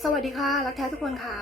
สวัสดีค่ะ รักแท้ทุกคนค่ะ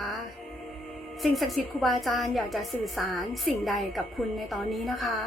สิ่งศักดิ์สิทธิ์ครูบาอาจารย์อยากจะสื่อสารสิ่งใดกับคุณในตอนนี้นะคะ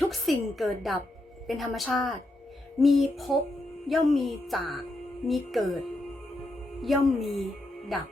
ทุกสิ่งเกิดดับเป็นธรรมชาติ มีพบย่อมมีจาก มีเกิด ย่อมมีดับ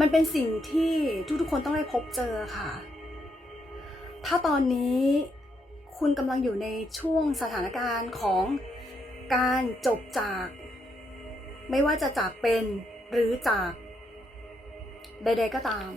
มันเป็นสิ่งที่ทุกๆคนต้องได้พบเจอค่ะ ถ้าตอนนี้คุณกำลังอยู่ในช่วงสถานการณ์ของการจบจาก ไม่ว่าจะจากเป็นหรือจาก ใด ๆก็ตาม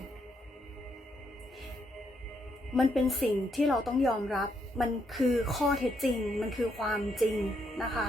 มันเป็นสิ่งที่เราต้องยอมรับ มันคือข้อเท็จจริง มันคือความจริงนะคะ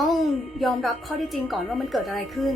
ต้องยอมรับข้อเท็จจริงก่อนว่ามันเกิดอะไรขึ้น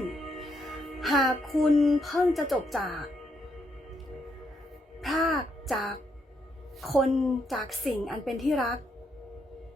หากคุณเพิ่งจะจบจากพรากจากคนจากสิ่งอันเป็นที่รัก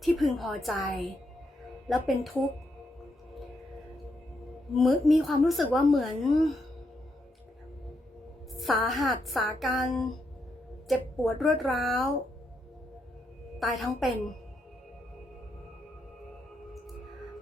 ที่พึงพอใจ แล้วเป็นทุกข์ มึมีความรู้สึกว่าเหมือน สาหัสสาการเจ็บปวดรวดร้าว ตายทั้งเป็น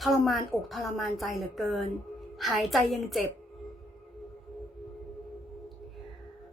ทรมานอกทรมานใจเหลือเกิน หายใจยังเจ็บ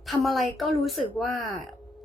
ทำอะไรก็รู้สึกว่า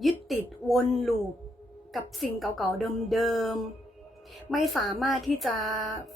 ยึดติดวนลูปกับสิ่งเก่าๆเดิมๆ ไม่สามารถที่จะ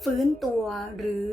ฟื้นตัวหรือ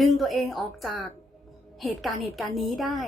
ดึงตัวเองออกจากเหตุการณ์เหตุการณ์นี้ได้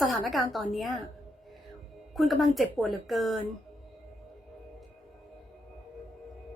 สถานการณ์ตอนเนี้คุณกำลังเจ็บปวดเหลือเกิน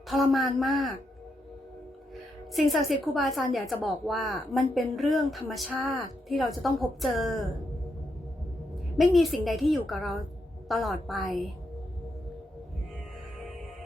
ทรมานมาก สิ่งศักดิ์สิทธิ์ครูบาอาจารย์อยากจะบอกว่ามันเป็นเรื่องธรรมชาติที่เราจะต้องพบเจอ ไม่มีสิ่งใดที่อยู่กับเราตลอดไป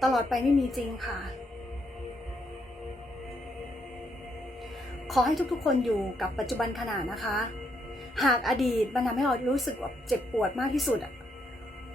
ตลอดไปไม่มีจริงค่ะ ขอให้ทุกๆ คนอยู่กับปัจจุบันขณะนะคะ หากอดีตมันทำให้เรารู้สึกแบบเจ็บปวดมากที่สุด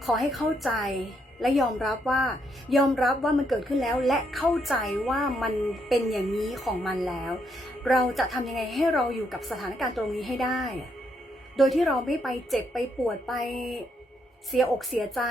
ขอให้เข้าใจและยอมรับว่ายอมรับว่ามันเกิดขึ้นแล้ว และเข้าใจว่ามันเป็นอย่างนี้ของมันแล้ว เราจะทำยังไงให้เราอยู่กับสถานการณ์ตรงนี้ให้ได้ โดยที่เราไม่ไปเจ็บไปปวดไปเสียอกเสียใจ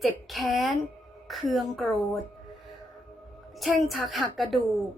เจ็บแค้น เคืองโกรธ แช่งชักหักกระดูก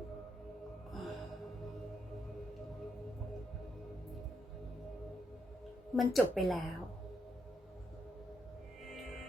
มันจบไปแล้ว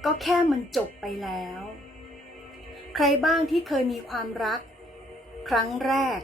ก็แค่มันจบไปแล้ว ใครบ้างที่เคยมีความรัก ครั้งแรก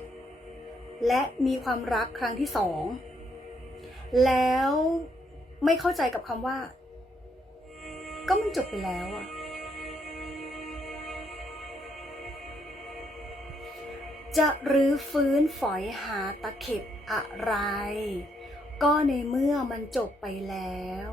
และมีความรักครั้งที่สอง แล้วไม่เข้าใจกับคำว่า ก็มันจบไปแล้วอะจะรื้อฟื้นฝอยหาตะเข็บอะไร ก็ในเมื่อมันจบไปแล้ว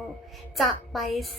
จะไปส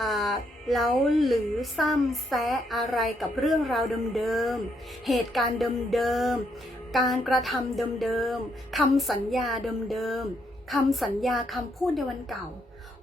อ่าเล้าหรือซ้ำแซะอะไรกับเรื่องราวเดิมๆ เหตุการณ์เดิมๆ การกระทำเดิมๆคำสัญญาเดิมๆคำสัญญาคำพูดในวันเก่า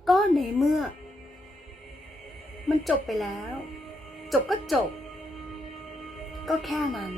ก็ในเมื่อ มันจบไปแล้ว จบก็จบ ก็แค่นั้น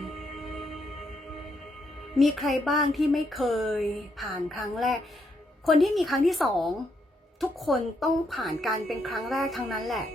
มีใครบ้างที่ไม่เคยผ่านครั้งแรก คนที่มีครั้งที่สองทุกคนต้องผ่านการเป็นครั้งแรกทั้งนั้นแหละ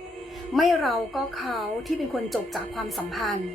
ไม่เราก็เขาที่เป็นคนจบจากความสัมพันธ์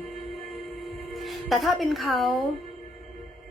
แต่ถ้าเป็นเขา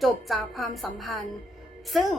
จบจากความสัมพันธ์ ซึ่ง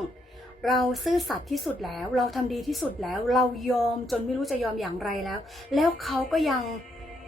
เราซื่อสัตย์ที่สุดแล้ว เราทำดีที่สุดแล้ว เรายอมจนไม่รู้จะยอมอย่างไรแล้ว แล้วเขาก็ยัง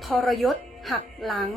ทรยศหักหลัง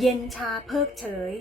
เย็นชาเพิกเฉย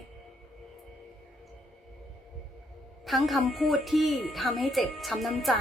ทั้งคำพูดที่ทำให้เจ็บช้ำน้ำใจ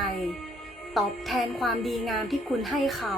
ตอบแทนความดีงามที่คุณให้เขา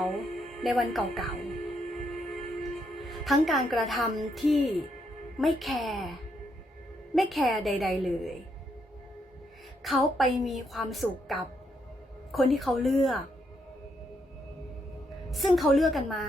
ในวันเก่าๆ ทั้งการกระทำที่ไม่แคร์ไม่แคร์ใด ๆ เลย เขาไปมีความสุขกับคนที่เขาเลือก ซึ่งเขาเลือกกันมา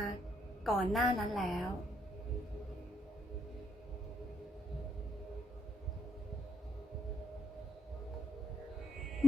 ก่อนหน้านั้นแล้ว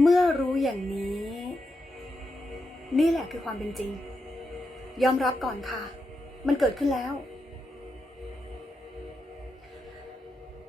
เมื่อรู้อย่างนี้ นี่แหละคือความเป็นจริง ยอมรับก่อนค่ะ มันเกิดขึ้นแล้ว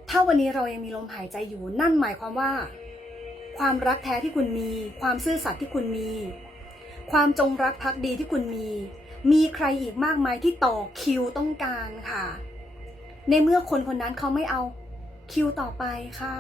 ถ้าวันนี้เรายังมีลมหายใจอยู่ นั่นหมายความว่า ความรักแท้ที่คุณมี ความซื่อสัตย์ที่คุณมี ความจงรักภักดีที่คุณมี มีใครอีกมากมายที่ต่อคิวต้องการค่ะ ในเมื่อคนคนนั้นเขาไม่เอาคิวต่อไปค่ะ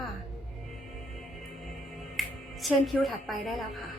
เชิญคิวถัดไปได้แล้วค่ะ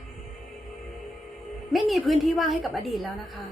ไม่มีพื้นที่ว่างให้กับอดีตแล้วนะคะ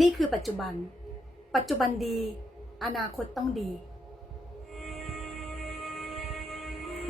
นี่คือปัจจุบัน ปัจจุบันดี อนาคตต้องดี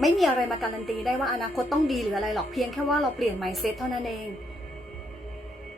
ไม่มีอะไรมาการันตีได้ว่าอนาคตต้องดีหรืออะไรหรอกเพียงแค่ว่าเราเปลี่ยน mindset เท่านั้นเอง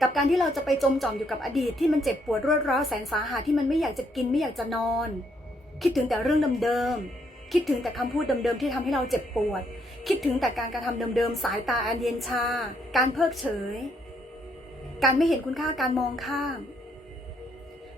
กับการที่เราจะไปจมจ่อมอยู่กับอดีตที่มันเจ็บปวดรวดร้าวแสนสาหัสที่มันไม่อยากจะกินไม่อยากจะนอน คิดถึงแต่เรื่องเดิมๆ คิดถึงแต่คำพูดเดิมๆที่ทำให้เราเจ็บปวด คิดถึงแต่การกระทำเดิมๆ สายตาอันเย็นชา การเพิกเฉย การไม่เห็นคุณค่าการมองข้าม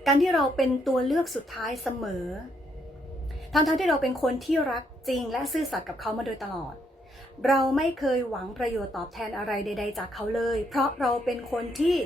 การที่เราเป็นตัวเลือกสุดท้ายเสมอ ทั้งๆที่เราเป็นคนที่รักจริงและซื่อสัตย์กับเขามาโดยตลอด เราไม่เคยหวังประโยชน์ตอบแทนอะไรใด ๆ จากเขาเลย เพราะเราเป็นคนที่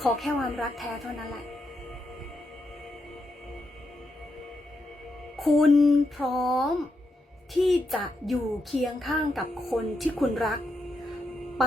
ขอแค่ความรักแท้เท่านั้นแหละ คุณพร้อมที่จะอยู่เคียงข้างกับคนที่คุณรัก ไป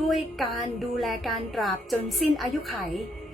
ด้วยการดูแลการตราบจนสิ้นอายุไข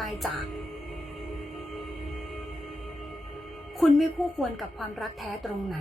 ตายจาก คุณไม่คู่ควรกับความรักแท้ตรงไหน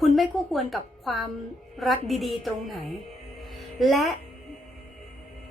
คุณไม่คู่ควรกับความรักดีๆ ตรงไหน และ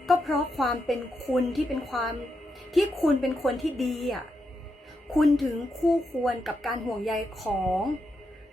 ก็เพราะความเป็นคุณที่เป็นความที่คุณเป็นคนที่ดีอะ คุณถึงคู่ควรกับการห่วงใยของ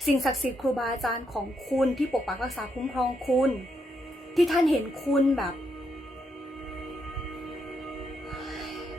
สิ่งศักดิ์สิทธิ์ครูบาอาจารย์ของคุณที่ปกปักรักษาคุ้มครองคุณ ที่ท่านเห็นคุณแบบ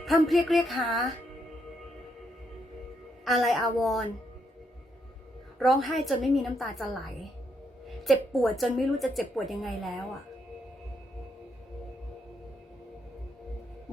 พร่ำเพรียกเรียกหา อะไรอาวร ร้องไห้จนไม่มีน้ำตาจะไหล เจ็บปวดจนไม่รู้จะเจ็บปวดยังไงแล้วอะ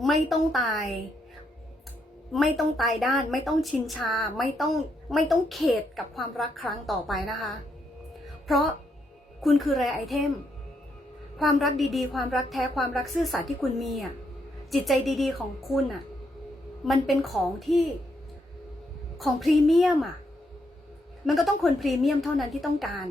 ไม่ต้องตาย ไม่ต้องตายด้าน ไม่ต้องชินชา ไม่ต้องไม่ต้องเข็ดกับความรักครั้งต่อไปนะคะ เพราะคุณคือแรไอเทม ความรักดีๆ ความรักแท้ความรักซื่อสัตย์ที่คุณมีอะจิตใจดีๆของคุณอะมันเป็นของที่ของพรีเมียมอะมันก็ต้องคนพรีเมียมเท่านั้นที่ต้องการ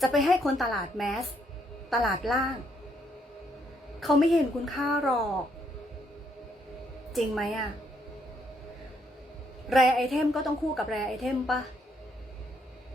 จะไปให้คนตลาดแมส ตลาดล่าง เขาไม่เห็นคุณค่าหรอก จริงไหมอะ แรไอเทมก็ต้องคู่กับแรไอเทมปะ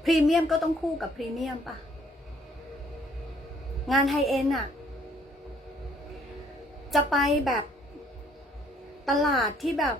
พรีเมียมก็ต้องคู่กับพรีเมียมปะงานไฮเอ็นอะจะไปแบบตลาดที่แบบ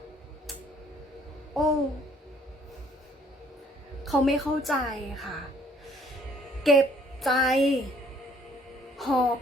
โอ้ เขาไม่เข้าใจค่ะ เก็บใจ หอบ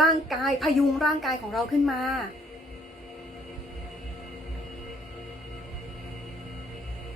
ร่างกายพยุงร่างกายของเราขึ้นมา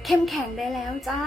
เข้มแข็งได้แล้วจ้า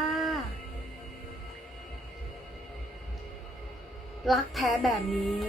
รักแท้แบบนี้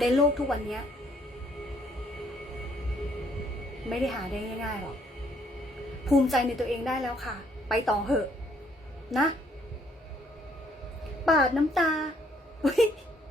ในโลกทุกวันนี้ ไม่ได้หาได้ง่ายๆหรอก ภูมิใจในตัวเองได้แล้วค่ะ ไปต่อเหอะ นะ ปาดน้ำตา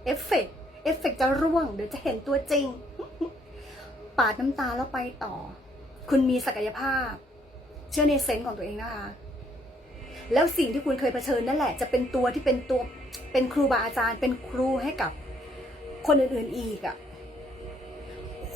เอฟเฟกต์เอฟเฟกต์จะร่วง เดี๋ยวจะเห็นตัวจริง ปาดน้ำตาแล้วไปต่อ คุณมีศักยภาพ ชื่อในเซนส์ของตัวเองนะคะ แล้วสิ่งที่คุณเคยเผชิญนั่นแหละ จะเป็นตัวที่เป็นตัวเป็นครูบาอาจารย์ เป็นครูให้กับคนอื่นๆอีกอะ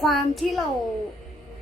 ความที่เรา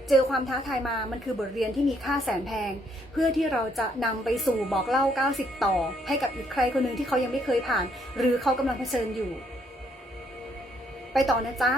เจอความท้าทายมา มันคือบทเรียนที่มีค่าแสนแพง เพื่อที่เราจะนำไปสู่บอกเล่า 90 ต่อ ให้กับอีกใครคนหนึ่งที่เขายังไม่เคยผ่าน หรือเขากำลังเผชิญอยู่ ไปต่อนะจ๊ะ